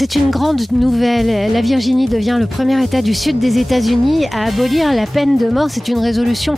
C'est une grande nouvelle. La Virginie devient le premier État du sud des États-Unis à abolir la peine de mort. C'est une résolution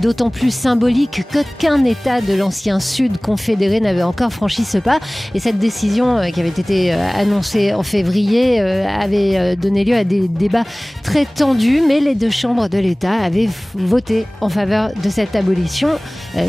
d'autant plus symbolique qu'aucun État de l'ancien Sud confédéré n'avait encore franchi ce pas. Et cette décision euh, qui avait été euh, annoncée en février euh, avait donné lieu à des débats très tendus, mais les deux chambres de l'État avaient voté en faveur de cette abolition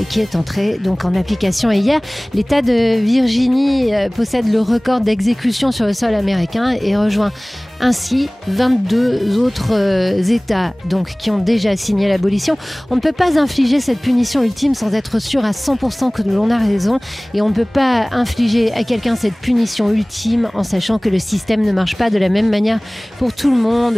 qui est entrée donc en application. Hier, l'État de Virginie possède le record d'exécution sur le sol américain et rejoint ainsi 22 autres euh, États donc, qui ont déjà signé l'abolition. On ne peut pas infliger cette punition ultime sans être sûr à 100% que l'on a raison et on ne peut pas infliger à quelqu'un cette punition ultime en sachant que le système ne marche pas de la même manière pour tout le monde,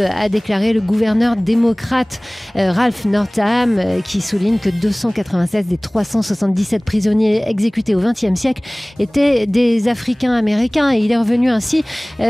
a déclaré le gouverneur démocrate euh, Ralph Northam euh, qui souligne que 296 des 377 prisonniers exécutés au XXe siècle étaient des Africains américains et il est revenu ainsi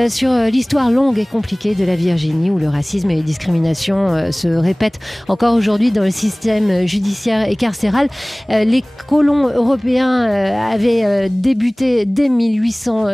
sur l'histoire longue et compliquée de la Virginie où le racisme et les discriminations euh, se répètent encore aujourd'hui dans le système judiciaire et carcéral. Euh, les colons européens euh, avaient débuté dès, 1800,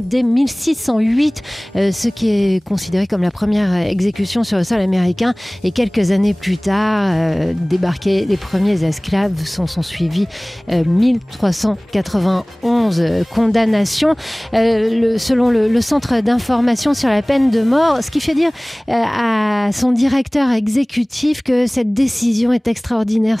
dès 1608, ce qui est considéré comme la première exécution sur le sol américain. Et quelques années plus tard, débarquaient les premiers esclaves. Sont, sont suivis 1391 condamnations. selon le, le Centre d'information sur la peine de ce qui fait dire euh, à son directeur exécutif que cette décision est extraordinaire,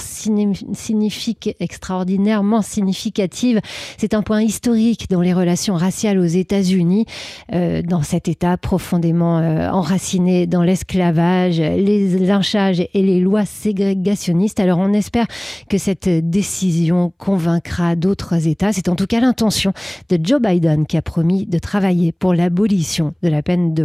signifique, extraordinairement significative. C'est un point historique dans les relations raciales aux États-Unis, euh, dans cet État profondément euh, enraciné dans l'esclavage, les lynchages et les lois ségrégationnistes. Alors on espère que cette décision convaincra d'autres États. C'est en tout cas l'intention de Joe Biden qui a promis de travailler pour l'abolition de la peine de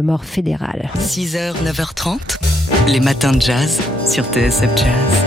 mort fédérale. 6h, 9h30, les matins de jazz sur TSF Jazz.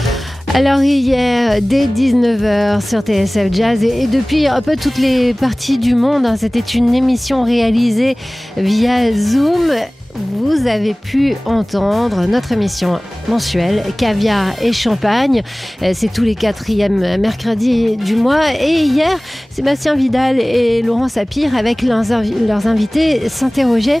Alors hier, dès 19h sur TSF Jazz et, depuis un peu toutes les parties du monde, hein, c'était une émission réalisée via Zoom. Vous avez pu entendre notre émission mensuelle Caviar et Champagne. Euh, c'est tous les quatrièmes mercredis du mois. Et hier, Sébastien Vidal et Laurent Sapir, avec leurs invités, s'interrogeaient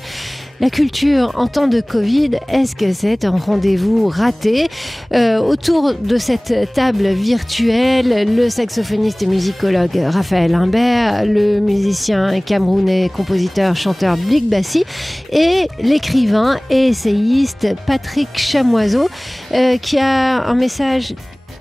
la culture en temps de Covid, est-ce que c'est un rendez-vous raté euh, Autour de cette table virtuelle, le saxophoniste et musicologue Raphaël Imbert, le musicien camerounais, compositeur, chanteur Blik Bassi et l'écrivain et essayiste Patrick Chamoiseau euh, qui a un message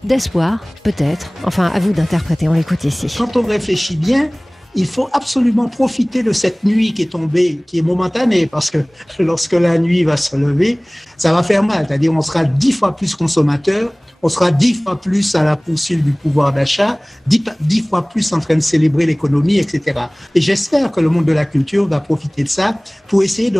d'espoir, peut-être. Enfin, à vous d'interpréter, on l'écoute ici. Quand on réfléchit bien, il faut absolument profiter de cette nuit qui est tombée, qui est momentanée, parce que lorsque la nuit va se lever, ça va faire mal. C'est-à-dire, on sera dix fois plus consommateur, on sera dix fois plus à la poursuite du pouvoir d'achat, dix, dix, fois plus en train de célébrer l'économie, etc. Et j'espère que le monde de la culture va profiter de ça pour essayer de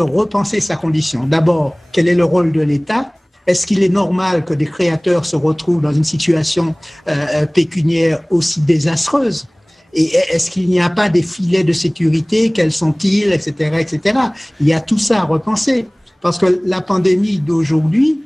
repenser sa condition. D'abord, quel est le rôle de l'État? Est-ce qu'il est normal que des créateurs se retrouvent dans une situation euh, euh pécuniaire aussi désastreuse? Et est-ce qu'il n'y a pas des filets de sécurité? Quels sont-ils? Etc. etc. Il y a tout ça à repenser. Parce que la pandémie d'aujourd'hui,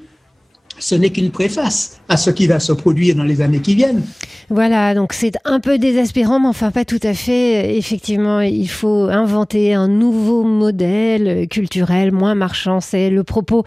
ce n'est qu'une préface à ce qui va se produire dans les années qui viennent. Voilà, donc c'est un peu désespérant, mais enfin pas tout à fait. Effectivement, il faut inventer un nouveau modèle culturel, moins marchand. C'est le propos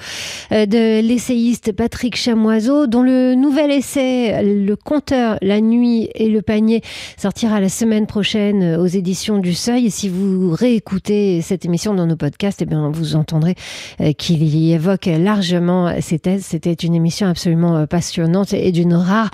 euh, de l'essayiste Patrick Chamoiseau, dont le nouvel essai, Le compteur, la nuit et le panier, sortira la semaine prochaine euh, aux éditions du Seuil. Et si vous réécoutez cette émission dans nos podcasts, eh bien, vous entendrez euh, qu'il y évoque largement ces thèses. C'était une émission absolument passionnante et d'une rare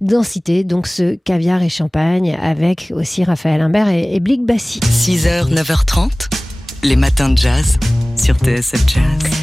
densité. Donc, ce caviar et champagne avec aussi Raphaël Imbert et, et Blick Bassi. 6h, 9h30, les matins de jazz sur TSF Jazz.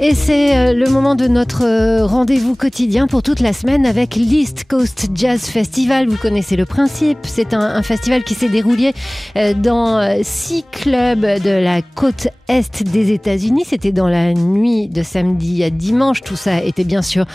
Et c'est euh, le moment de notre euh, rendez-vous quotidien pour toute la semaine avec l'East Coast Jazz Festival. Vous connaissez le principe. C'est un, festival qui s'est déroulé euh, dans six clubs de la côte est des États-Unis. C'était dans la nuit de samedi à dimanche. Tout ça était bien sûr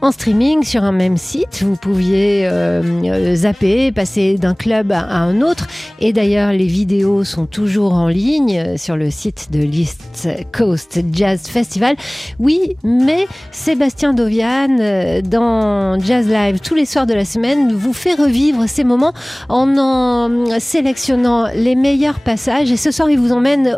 en streaming sur un même site. Vous pouviez euh, zapper, passer d'un club à un autre. Et d'ailleurs, les vidéos sont toujours en ligne sur le site de l'East Coast Jazz Festival. Oui, mais Sébastien Dovian, euh, dans Jazz Live, tous les soirs de la semaine, vous fait revivre ces moments en en sélectionnant les meilleurs passages. Et ce soir, il vous emmène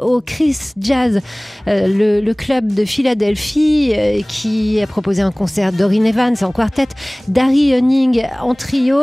au Chris Jazz, euh, le, club de Philadelphie, qui a proposé un concert d'Orine Evans en quartet, Darry Hunning en trio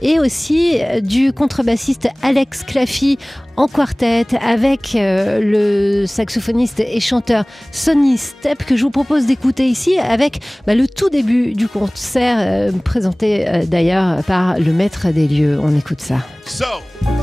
et aussi euh, du contrebassiste Alex Claffy en quartet avec euh, le saxophoniste et chanteur Sonny Step que je vous propose d'écouter ici avec bah, le tout début du concert euh, présenté d'ailleurs par le maître des lieux. On écoute ça. So,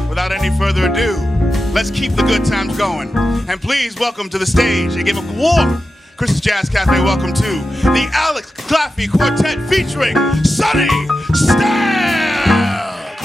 without any further ado, let's keep the good times going. And please welcome to the stage Chris's Jazz Cafe, welcome to the Alex Claffey Quartet featuring Sonny Stab.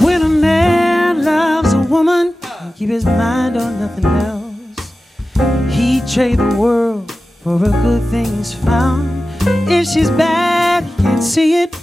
When a man loves a woman, keep his mind on nothing else. He trade the world for a good thing he's found. If she's bad, he can't see it.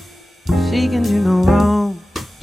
She can do no wrong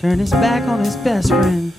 turn his back on his best friend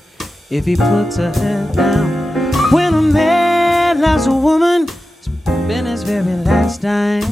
if he puts her head down. When a man loves a woman, spend his very last dime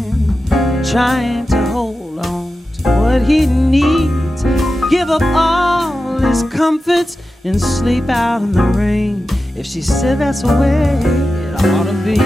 trying to hold on to what he needs. Give up all his comforts and sleep out in the rain. If she said that's the way it ought to be.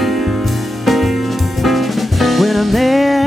When a man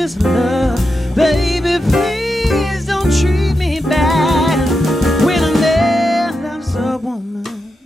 precious love. Baby, please don't treat me bad. When a man loves a woman,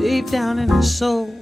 deep down in his soul,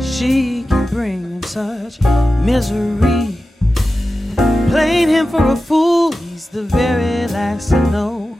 she can bring him such misery. Playing him for a fool, he's the very last to know.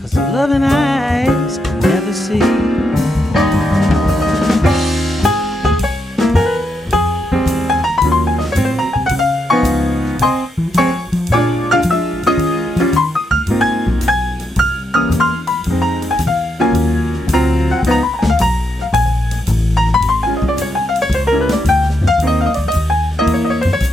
Cause loving eyes can never see.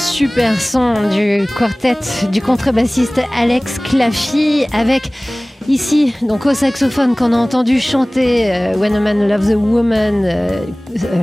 Super son du quartet du contrebassiste Alex Claffy avec Ici, donc au saxophone qu'on a entendu chanter euh, When a Man Loves a Woman, euh,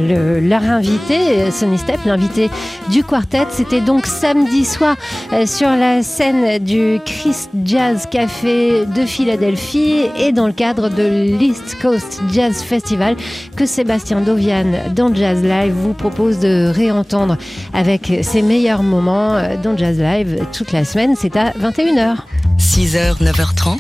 le- leur invité, Sonny Step, l'invité du quartet, c'était donc samedi soir euh, sur la scène du Chris Jazz Café de Philadelphie et dans le cadre de l'East Coast Jazz Festival que Sébastien Dovian dans Jazz Live vous propose de réentendre avec ses meilleurs moments dans Jazz Live toute la semaine. C'est à 21h. 6h, 9h30,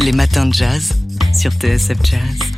les matins de jazz sur TSF Jazz.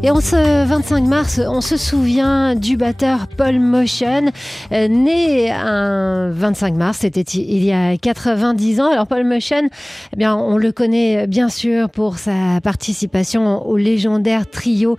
Et en ce 25 mars, on se souvient du batteur Paul Motion, euh, né un 25 mars, c'était il y a 90 ans. Alors Paul Motion, eh bien, on le connaît bien sûr pour sa participation au légendaire trio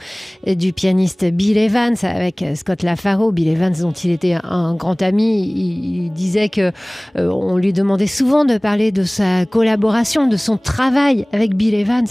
euh, du pianiste Bill Evans avec euh, Scott LaFaro. Bill Evans, dont il était un grand ami, il, disait que euh, on lui demandait souvent de parler de sa collaboration, de son travail avec Bill Evans.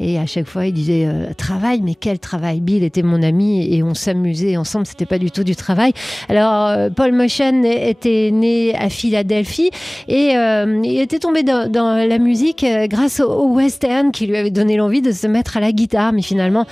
Et à chaque fois, il disait euh, travail, mais quel travail Bill était mon ami et on s'amusait ensemble. C'était pas du tout du travail. Alors, euh, Paul Motion était né à Philadelphie et euh, il était tombé dans, la musique euh, grâce au, au western qui lui avait donné l'envie de se mettre à la guitare. Mais finalement,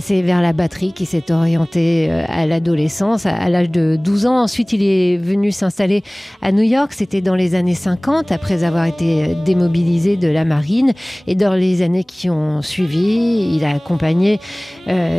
c'est vers la batterie qu'il s'est orienté à l'adolescence, à, l'âge de 12 ans. Ensuite, il est venu s'installer à New York. C'était dans les années 50, après avoir été démobilisé de la marine. Et dans les années qui ont suivi, il a accompagné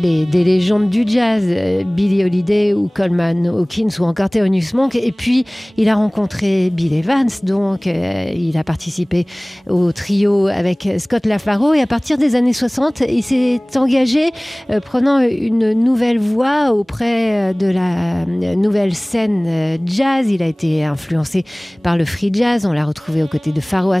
les, des légendes du jazz, euh, Billie Holiday ou Coleman Hawkins ou encore Thelonious Monk. Et puis, il a rencontré Bill Evans, donc euh, il a participé au trio avec Scott LaFaro. Et à partir des années 60, il s'est engagé euh, prenant une nouvelle voie auprès euh, de la euh, nouvelle scène euh, jazz. Il a été influencé par le free jazz. On l'a retrouvé aux côtés de Pharoah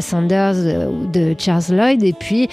Sanders euh, ou de Charles Lloyd. Et puis,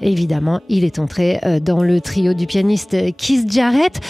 évidemment, il est entré euh, dans le trio du pianiste Keith Jarrett.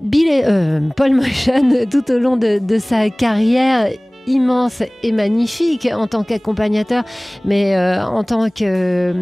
Bill, euh, Paul Motion, tout au long de, sa carrière, immense et magnifique en tant qu'accompagnateur, mais euh, en tant que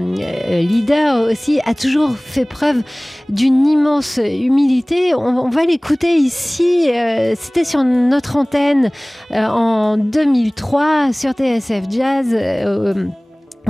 leader aussi, a toujours fait preuve d'une immense humilité. On, va l'écouter ici. C'était sur notre antenne en 2003 sur TSF Jazz.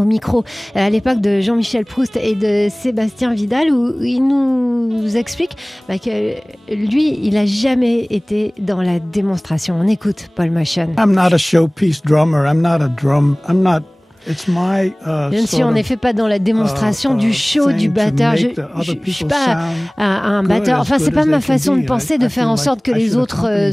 Au micro euh, à l'époque de Jean-Michel Proust et de Sébastien Vidal où il nous explique bah, que lui, il a jamais été dans la démonstration. On écoute Paul Motion. I'm not a showpiece drummer. I'm not a drum. I'm not. It's my. Uh, ne suis sort en of, effet pas dans la démonstration uh, du uh, show du batteur. Je je suis pas un, batteur. Enfin, c'est pas as ma façon de penser, de faire en sorte que les autres euh,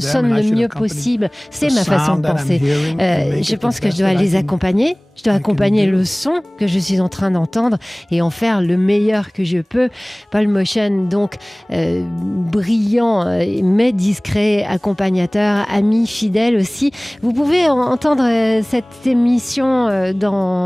sonnent le mieux accompany possible. C'est the ma façon de sound that I'm penser. Euh, and make je pense que je dois les can- accompagner. Je dois accompagner le son que je suis en train d'entendre et en faire le meilleur que je peux. Paul Motion, donc euh, brillant mais discret, accompagnateur, ami fidèle aussi. Vous pouvez en- entendre cette émission euh,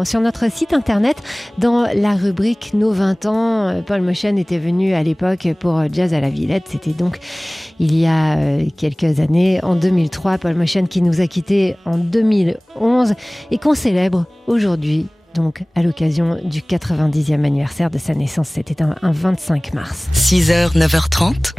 sur notre site internet dans la rubrique Nos 20 ans. Paul Motion était venu à l'époque pour Jazz à la Villette. C'était donc il y a euh, quelques années, en 2003. Paul Motion qui nous a quittés en 2011 et qu'on célèbre aujourd'hui. Donc, à l'occasion du 90e anniversaire de sa naissance, c'était un, un 25 mars. 6h, 9h30,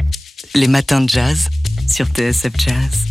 les matins de jazz sur TSF Jazz.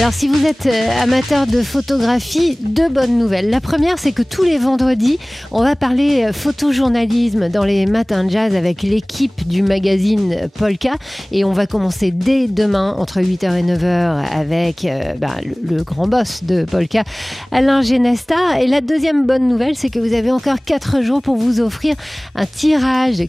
Alors, si vous êtes euh, amateur de photographie, deux bonnes nouvelles. La première, c'est que tous les vendredis, on va parler euh, photojournalisme dans les matins de jazz avec l'équipe du magazine euh, Polka. Et on va commencer dès demain, entre 8h et 9h, avec bah, le, le grand boss de Polka, Alain Genesta. Et la deuxième bonne nouvelle, c'est que vous avez encore 4 jours pour vous offrir un tirage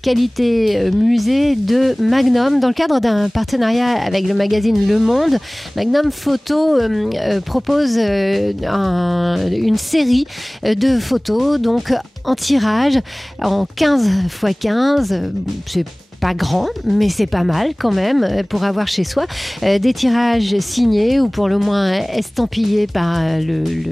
qualité musée de Magnum dans le cadre d'un partenariat avec le magazine Le Monde. Magnum Photo euh, euh, propose euh, un- une série de photos donc en tirage en 15 x 15. euh, C'est pas grand, mais c'est pas mal quand même euh, pour avoir chez soi euh, des tirages signés ou pour le moins estampillés par euh,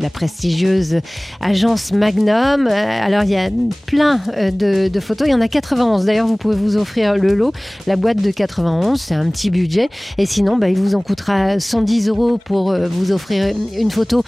la prestigieuse agence Magnum. Alors il y a plein de, photos, il y en a 91. D'ailleurs, vous pouvez vous offrir le lot, la boîte de 91, c'est un petit budget. Et sinon, bah, il vous en coûtera 110 euros pour vous offrir une photo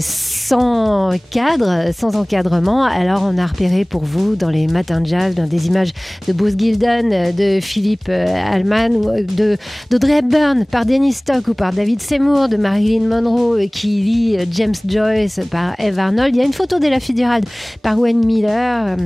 sans cadre, sans encadrement. Alors on a repéré pour vous dans les matins de jazz des images de Bruce Gilden, de Philippe Allman, ou de d'Audrey Hepburn par Dennis Stock ou par David Seymour, de Marilyn Monroe qui lit James Joyce par Eve Arnold. Il y a une photo d'Ella Fitzgerald par Wayne Miller,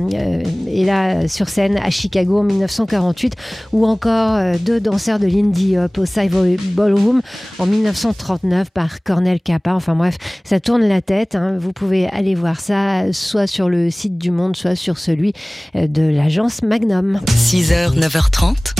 et là sur scène à Chicago en 1948, ou encore deux danseurs de Lindy Hop au Savoy Ballroom en 1939 par Cornel Kappa. Enfin bref, ça tourne la tête. Hein. Vous pouvez aller voir ça soit sur le site du Monde, soit sur celui euh, de l'agence Magnum. 6h, 9h30,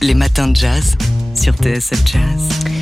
les matins de jazz sur TSF Jazz.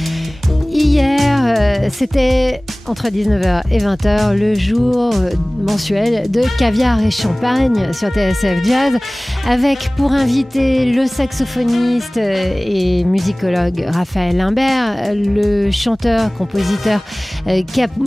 Hier, euh, c'était entre 19h et 20h le jour euh, mensuel de caviar et champagne sur TSF Jazz avec pour invité le saxophoniste euh, et musicologue Raphaël Limbert, le chanteur, compositeur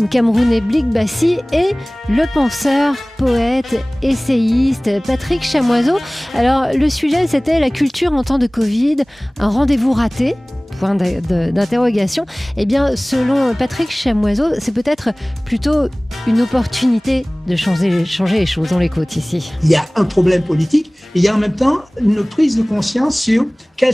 camerounais Blik Bassi et le penseur, poète, essayiste Patrick Chamoiseau. Alors le sujet c'était la culture en temps de Covid, un rendez-vous raté point d'interrogation, eh bien, selon Patrick Chamoiseau, c'est peut-être plutôt une opportunité de changer, changer les choses. On l'écoute ici. Il y a un problème politique et il y a en même temps une prise de conscience sur quelles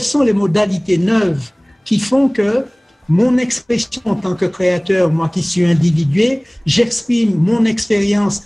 sont les modalités neuves qui font que mon expression en tant que créateur, moi qui suis individué, j'exprime mon expérience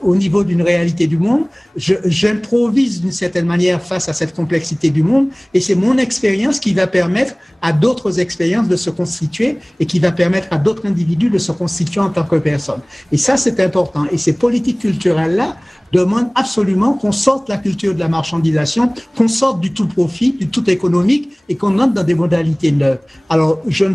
au niveau d'une réalité du monde. J'improvise d'une certaine manière face à cette complexité du monde et c'est mon expérience qui va permettre à d'autres expériences de se constituer et qui va permettre à d'autres individus de se constituer en tant que personne. Et ça, c'est important. Et ces politiques culturelles-là demandent absolument qu'on sorte la culture de la marchandisation, qu'on sorte du tout profit, du tout économique et qu'on entre dans des modalités neuves. Alors, je ne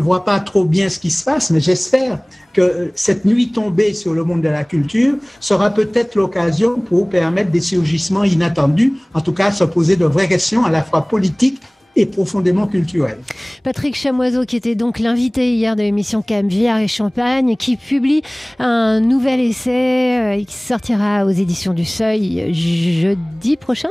vois pas trop bien ce qui se passe, mais j'espère que cette nuit tombée sur le monde de la culture sera peut-être l'occasion pour permettre des surgissements inattendus, en tout cas se poser de vraies questions à la fois politiques et profondément culturel. Patrick Chamoiseau, qui était donc l'invité hier de l'émission Caviar et Champagne, qui publie un nouvel essai euh, qui sortira aux éditions du Seuil jeudi prochain,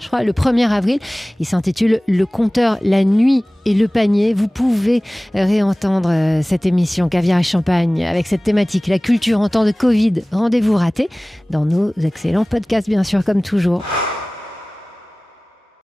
je crois, le 1er avril. Il s'intitule Le compteur, la nuit et le panier. Vous pouvez réentendre euh, cette émission Caviar et Champagne avec cette thématique, la culture en temps de Covid. Rendez-vous raté dans nos excellents podcasts, bien sûr, comme toujours.